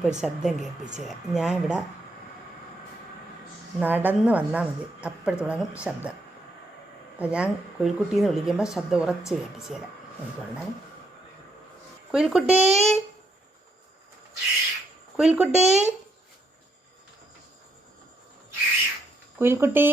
ഇപ്പോൾ ഒരു ശബ്ദം കേൾപ്പിച്ചു ഞാൻ ഇവിടെ നടന്ന് വന്നാൽ മതി. അപ്പോൾ തുടങ്ങും ശബ്ദം. അപ്പം ഞാൻ കുയിൽക്കുട്ടിന്ന് വിളിക്കുമ്പോൾ ശബ്ദം ഉറച്ച് കേൾപ്പിച്ചു തരാം. എനിക്കൊണ്ടേ കുയിൽക്കുട്ടി! കുയിൽക്കുട്ടി! കുയിൽക്കുട്ടി!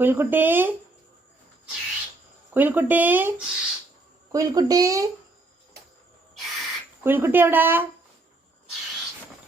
കുയിൽക്കുട്ടി! കുയിൽക്കുട്ടി! കുയിൽക്കുട്ടി! കുയിൽക്കുട്ടി എവിടെ?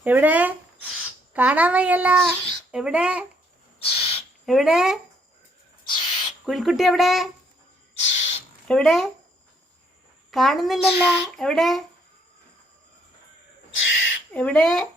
എവിടെ? കാണാൻ വയ്യല്ല. എവിടെ? എവിടെ? കുയിൽക്കുട്ടി എവിടെ? എവിടെ? കാണുന്നില്ലല്ല. എവിടെ? എവിടെ?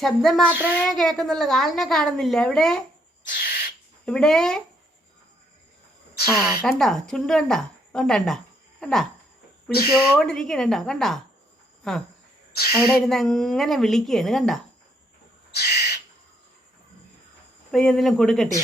ശബ്ദം മാത്രമേ കേൾക്കുന്നുള്ളൂ. കാലിനെ കാണുന്നില്ല. എവിടെ? എവിടെ? ആ കണ്ടോ? ചുണ്ട് കണ്ടോ? കണ്ടോ? കണ്ടോ കണ്ടാ? വിളിച്ചോണ്ടിരിക്കണുണ്ടോ കണ്ടോ? അവിടെ ഇരുന്ന് അങ്ങനെ വിളിക്കുകയാണ് കണ്ട? അപ്പോൾ എന്തെങ്കിലും കൊടുക്കട്ടെ?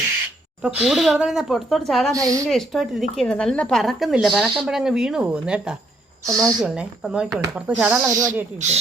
ഇപ്പോൾ കൂട് തുറന്നിരുന്ന പുറത്തോട്ട് ചാടാൻ ഭയങ്കര ഇഷ്ടമായിട്ട് ഇരിക്കുകയാണ്. നല്ല പറക്കുന്നില്ല. പറക്കുമ്പോഴങ്ങ് വീണു പോകുന്നു കേട്ടാ? ഇപ്പൊ നോക്കിക്കൊള്ളേ ഇപ്പൊ നോക്കിക്കൊള്ളേ പുറത്ത് ചാടാനുള്ള പരിപാടിയായിട്ട് ഇരിക്കുക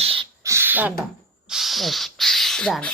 വേണ്ട ഇതാണ്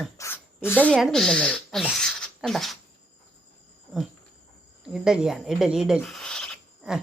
ഉം. ഇഡലിയാണ് തിന്നുന്നത്. കണ്ടോ? കണ്ടോ. ഇഡലിയാണ്. ഇഡലി ഇഡലി. ആ.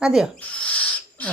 മതിയോ ആ.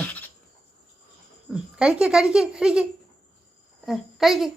ഉം. കഴിക്ക് കഴിക്ക് കഴിക്ക്. ആ കഴിക്ക്.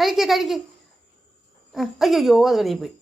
കഴിക്ക് കഴിക്ക്. ആ അയ്യോ അത് വലിയ പോയി.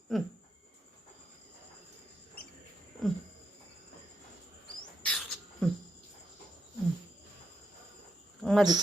മതി.